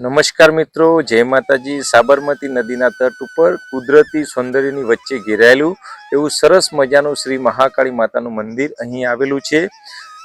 નમસ્કાર મિત્રો, જય માતાજી. સાબરમતી નદીના તટ ઉપર કુદરતી સૌંદર્યની વચ્ચે ઘેરાયેલું એવું સરસ મજાનું શ્રી મહાકાળી માતાનું મંદિર અહીં આવેલું છે.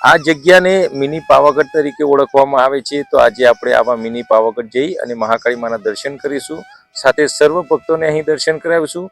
આ જગ્યાને મિની પાવાગઢ તરીકે ઓળખવામાં આવે છે. તો આજે આપણે આવા મિની પાવાગઢ જઈ અને મહાકાળી માના દર્શન કરીશું. સાથે સર્વ ભક્તોને અહીં દર્શન કરાવીશું.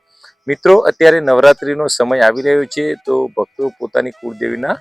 મિત્રો, અત્યારે નવરાત્રિનો સમય આવી રહ્યો છે. તો ભક્તો પોતાની કુળદેવીના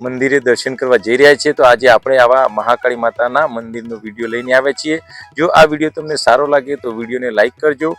મંદિરે દર્શન કરવા જઈ રહ્યા છીએ, તો આજે આપણે આવા મહાકાળી માતાના મંદિરનો વીડિયો લઈને આવ્યા છીએ. જો આ વીડિયો તમને સારો લાગે તો વિડીયોને લાઇક કરજો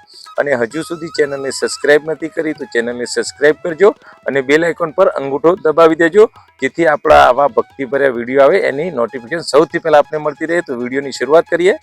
અને હજુ સુધી ચેનલને સબસ્ક્રાઇબ નથી કરી તો ચેનલને સબસ્ક્રાઇબ કરજો અને બેલ આઇકોન પર અંગૂઠો દબાવી દેજો, જેથી આપણા આવા ભક્તિભર્યા વીડિયો આવે એની નોટિફિકેશન સૌથી પહેલાં આપને મળતી રહે. તો વિડીયોની શરૂઆત કરીએ.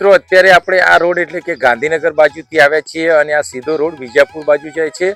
મિત્રો, અત્યારે આપણે આ રોડ એટલે કે ગાંધીનગર બાજુથી આવ્યા છીએ અને આ સીધો રોડ વિજાપુર બાજુ જાય છે.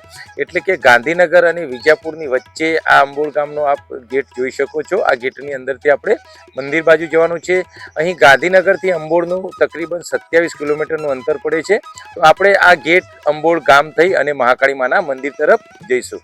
એટલે કે ગાંધીનગર અને વિજાપુરની વચ્ચે આ અંબોળ ગામનો આપ ગેટ જોઈ શકો છો. આ ગેટની અંદરથી આપણે મંદિર બાજુ જવાનું છે. અહીં ગાંધીનગરથી અંબોળનું તકરીબન સત્યાવીસ કિલોમીટરનું અંતર પડે છે. તો આપણે આ ગેટ અંબોળ ગામ થઈ અને મહાકાળી માના મંદિર તરફ જઈશું.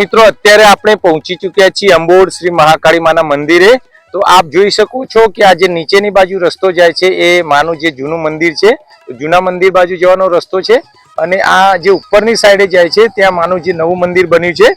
મિત્રો, અત્યારે આપણે પહોંચી ચૂક્યા છીએ અંબોડ શ્રી મહાકાળી માના મંદિરે. તો આપ જોઈ શકો છો કે આ જે નીચેની બાજુ રસ્તો જાય છે, એ માનું જે જૂનું મંદિર છે જૂના મંદિર બાજુ જવાનો રસ્તો છે. અને આ જે ઉપરની સાઈડે જાય છે, ત્યાં માનું જે નવું મંદિર બન્યું છે,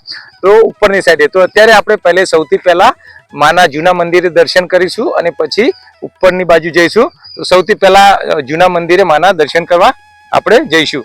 તો ઉપરની સાઈડે. તો અત્યારે આપણે પહેલે સૌથી પહેલા માના જૂના મંદિરે દર્શન કરીશું અને પછી ઉપરની બાજુ જઈશું. તો સૌથી પહેલા જૂના મંદિરે માના દર્શન કરવા આપણે જઈશું.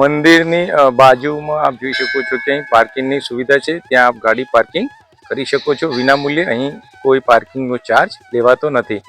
મંદિરની બાજુમાં આપ જોઈ શકો છો કે અહીં પાર્કિંગની સુવિધા છે. ત્યાં આપ ગાડી પાર્કિંગ કરી શકો છો. વિનામૂલ્યે અહીં કોઈ પાર્કિંગનો ચાર્જ લેવાતો નથી.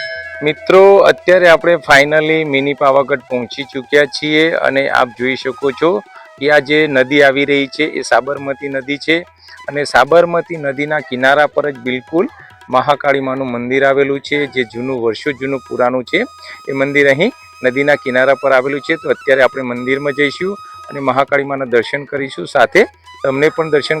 મિત્રો, અત્યારે આપણે ફાઇનલી મિની પાવાગઢ પહોંચી ચૂક્યા છીએ અને આપ જોઈ શકો છો કે આ જે નદી આવી રહી છે એ સાબરમતી નદી છે. અને સાબરમતી નદીના કિનારા પર જ બિલકુલ મહાકાળી માનું મંદિર આવેલું છે, જે જૂનું, વર્ષો જૂનું, પુરાણું છે. એ મંદિર અહીં નદીના કિનારા પર આવેલું છે. તો અત્યારે આપણે મંદિરમાં જઈશું અને મહાકાળી માના દર્શન કરીશું. સાથે તમને પણ દર્શન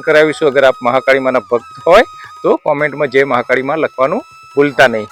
કરાવીશું. અગર આપ મહાકાળી માના ભક્ત હોય તો કોમેન્ટમાં જય મહાકાળી માં લખવાનું ભૂલતા નહીં.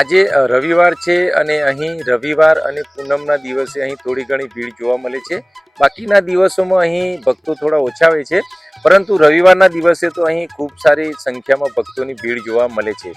આજે રવિવાર છે અને અહીં રવિવાર અને પૂનમના દિવસે અહીં થોડી ઘણી ભીડ જોવા મળે છે. બાકીના દિવસોમાં અહીં ભક્તો થોડા ઓછા હોય છે, પરંતુ રવિવારના દિવસે તો અહીં ખૂબ સારી સંખ્યામાં ભક્તોની ભીડ જોવા મળે છે.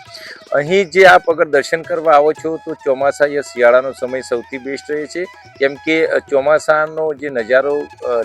અહીં જે આપ અગર દર્શન કરવા આવો છો તો ચોમાસા યા શિયાળાનો સમય સૌથી બેસ્ટ રહે છે. કેમ કે ચોમાસાનો જે નજારો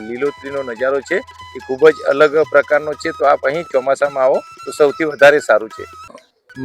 લીલોતરીનો નજારો છે એ ખૂબ જ અલગ પ્રકારનો છે. તો આપ અહીં ચોમાસામાં આવો તો સૌથી વધારે સારું છે.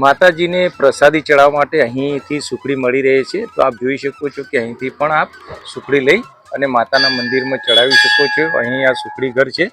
માતાજીને પ્રસાદી ચડાવવા માટે અહીંથી સુખડી મળી રહે છે. તો આપ જોઈ શકો છો કે અહીંથી પણ આપ સુખડી લઈ અને માતાના મંદિરમાં ચડાવી શકો છો. અહીં આ સુખડી ઘર છે.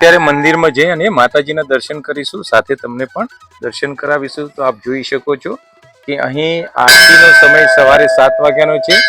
ત્યારે મંદિરમાં જઈ અને માતાજીના દર્શન કરીશું. સાથે તમને પણ દર્શન કરાવીશું. તો આપ જોઈ શકો છો કે અહીં આરતીનો સમય સવારે સાત વાગ્યાનો છે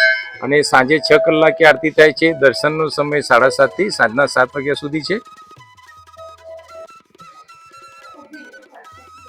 અને સાંજે છ કલાકે આરતી થાય છે. દર્શનનો સમય સાડા સાતથી સાંજના સાત વાગ્યા સુધી છે.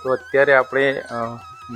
તો અત્યારે આપણે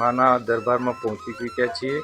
માના દરબારમાં પહોંચી ચૂક્યા છીએ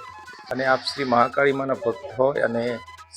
અને આપ શ્રી મહાકાળી માના ભક્ત હોય અને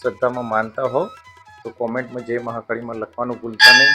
શ્રદ્ધામાં માનતા હો, તો કોમેન્ટમાં જય મહાકાળીમાં લખવાનું ભૂલતા નહીં.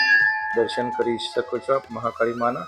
દર્શન કરી શકો છો આપ મહાકાળી માના.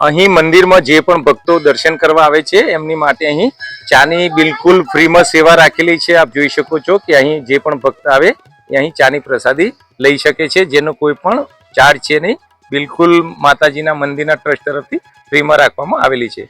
અહીં મંદિરમાં જે પણ ભક્તો દર્શન કરવા આવે છે, એમની માટે અહીં ચાની બિલકુલ ફ્રીમાં સેવા રાખેલી છે. આપ જોઈ શકો છો કે અહીં જે પણ ભક્ત આવે અહીં ચાની પ્રસાદી લઈ શકે છે, જેનો કોઈ પણ ચાર્જ છે નહીં. બિલકુલ માતાજીના મંદિરના ટ્રસ્ટ તરફથી ફ્રીમાં રાખવામાં આવેલી છે.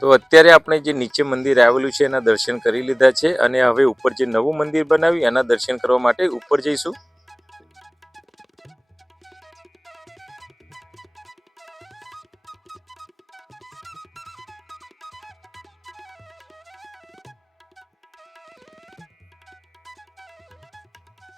તો અત્યારે આપણે જે નીચે મંદિર આવેલું છે, એના દર્શન કરી લીધા છે અને હવે ઉપર જે નવું મંદિર બનાવ્યું, એના દર્શન કરવા માટે ઉપર જઈશું.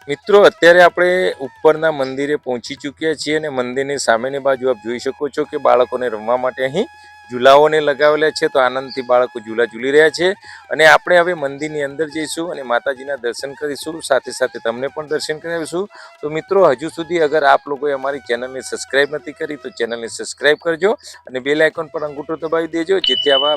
મિત્રો, અત્યારે આપણે ઉપરના મંદિરે પહોંચી ચૂક્યા છીએ અને મંદિરની સામેની બાજુ આપ જોઈ શકો છો કે બાળકોને રમવા માટે અહીં ઝૂલાઓને લગાવેલા છે. તો આનંદથી બાળકો ઝૂલા ઝૂલી રહ્યા છે. અને આપણે હવે મંદિરની અંદર જઈશું અને માતાજીના દર્શન કરીશું. સાથે સાથે તમને પણ દર્શન કરાવીશું. તો મિત્રો, હજુ સુધી અગર આપ લોકોએ અમારી ચેનલને સબસ્ક્રાઈબ નથી કરી, તો ચેનલને સબસ્ક્રાઈબ કરજો અને બેલ આઇકોન પર અંગૂઠો દબાવી દેજો, જેથી આવા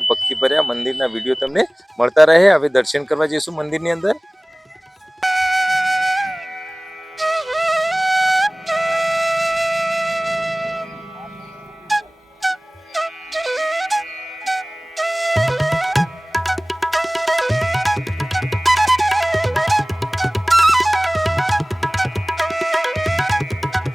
ભક્તિભર્યા મંદિરના વીડિયો તમને મળતા રહે. હવે દર્શન કરવા જઈશું મંદિરની અંદર.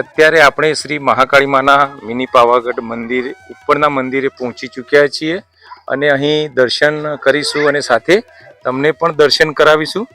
અત્યારે આપણે શ્રી મહાકાળી માના મિની પાવાગઢ મંદિર ઉપરના મંદિરે પહોંચી ચૂક્યા છીએ અને અહીં દર્શન કરીશું અને સાથે તમને પણ દર્શન કરાવીશું.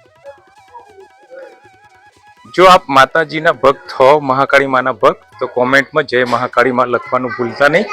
જો આપ માતાજીના ભક્ત હો મહાકાળી માના ભક્ત, તો કોમેન્ટમાં જય મહાકાળી માં લખવાનું ભૂલતા નહીં.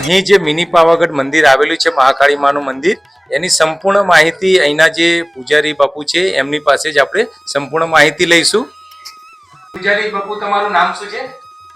અહીં જે મિની પાવાગઢ મંદિર આવેલું છે મહાકાળી માનું મંદિર એની સંપૂર્ણ માહિતી અહીંના જે પૂજારી બાપુ છે એમની પાસે જ આપણે સંપૂર્ણ માહિતી લઈશું. પૂજારી બાપુ તમારું નામ શું છે?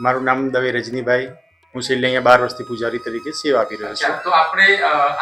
મારું નામ દવે રજનીભાઈ. હું છેલ્લે અહીંયા બાર વર્ષથી પૂજારી તરીકે સેવા આપી રહ્યો છું. તો આપણે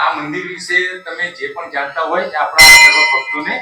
આ મંદિર વિશે તમે જે પણ જાણતા હોય આપણા સર્વ ભક્તોને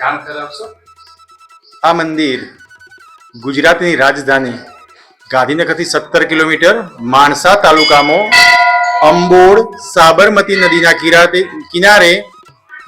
જાણ કરાવશો. આ મંદિર ગુજરાતની રાજધાની ગાંધીનગરથી સત્તર કિલોમીટર માણસા તાલુકામાં અંબોડ સાબરમતી નદીના કિનારે કિનારે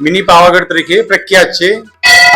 મિની પાવાગઢ તરીકે પ્રખ્યાત છે.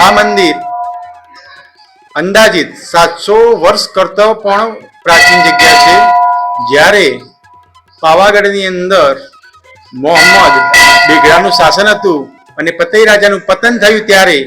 આ મંદિર અંદાજિત સાતસો વર્ષ કરતાં પણ પ્રાચીન જગ્યા છે. જ્યારે પાવાગઢની અંદર મોહમ્મદ બેગડાનું શાસન હતું અને પતઈ રાજાનું પતન થયું ત્યારે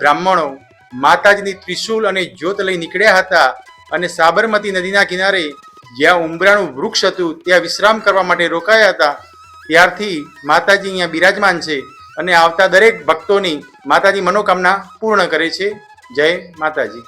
બ્રાહ્મણો માતાજીની ત્રિશૂલ અને જ્યોત લઈ નીકળ્યા હતા અને સાબરમતી નદીના કિનારે જ્યાં ઉંબરાનું વૃક્ષ હતું, ત્યાં વિશ્રામ કરવા માટે રોકાયા હતા. ત્યારથી માતાજી અહીંયા બિરાજમાન છે અને આવતા દરેક ભક્તોની માતાજી મનોકામના પૂર્ણ કરે છે. જય માતાજી.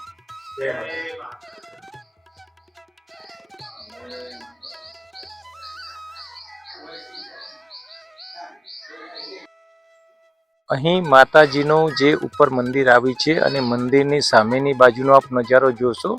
અહીં માતાજીનું જે ઉપર મંદિર આવ્યું છે અને મંદિરની સામેની બાજુનો આપ નજારો જોશો,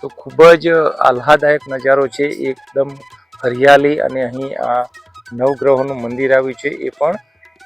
તો ખૂબ જ આહલાદાયક નજારો છે. એકદમ હરિયાળી અને અહીં આ નવગ્રહોનું મંદિર આવ્યું છે એ પણ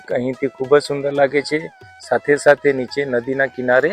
અહીંથી ખૂબ જ સુંદર લાગે છે. સાથે સાથે નીચે નદીના કિનારે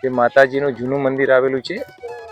જે માતાજીનું જૂનું મંદિર આવેલું છે,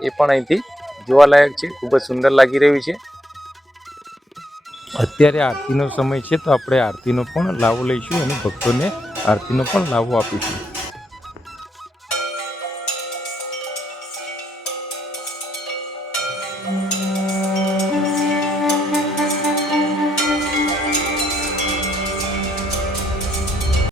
એ પણ અહીંથી જોવાલાયક છે, ખૂબ જ સુંદર લાગી રહ્યું છે. અત્યારે આરતીનો સમય છે, તો આપણે આરતીનો પણ લાવો લઈશું અને ભક્તોને આરતીનો પણ લાભો આપીશું.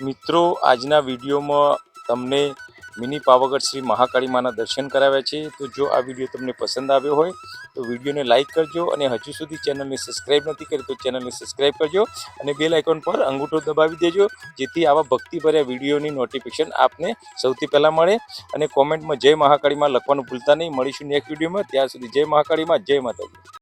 મિત્રો આજના વિડીયોમાં તમને મિની પાવાગઢ શ્રી મહાકાળી માના દર્શન કરાવ્યા છે. તો જો આ વીડિયો તમને પસંદ આવ્યો હોય, તો વિડીયોને લાઇક કરજો અને હજુ સુધી ચેનલને સબસ્ક્રાઇબ નથી કરી, તો ચેનલને સબસ્ક્રાઇબ કરજો અને બેલ આઇકોન પર અંગૂઠો દબાવી દેજો, જેથી આવા ભક્તિભર્યા વિડીયોની નોટિફિકેશન આપને સૌથી પહેલાં મળે. અને કોમેન્ટમાં જય મહાકાળીમાં લખવાનું ભૂલતા નહીં. મળીશું નેક્સ્ટ વિડીયોમાં. ત્યાં સુધી જય મહાકાળીમાં જય માતાજી.